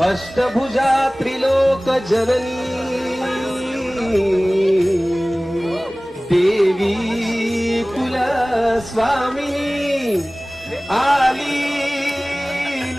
अष्टभुजा त्रिलोक जननी। देवी कुलस्वामी आली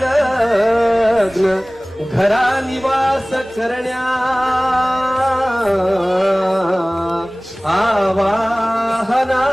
लग्न घरा निवास करण्या। आवाहना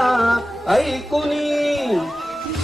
ऐकुनी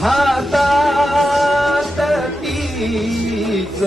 हातात तीच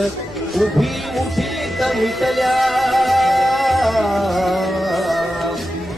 उभी मुठी मिटल्या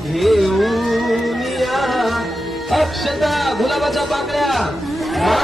घेऊन या अक्षता गुलाबाच्या पाकड्या हो,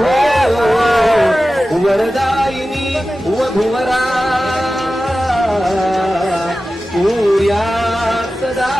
हो, हो. वरदायिनी वधुवरा. सूर्या सदा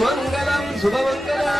मंगलम शुभमंगला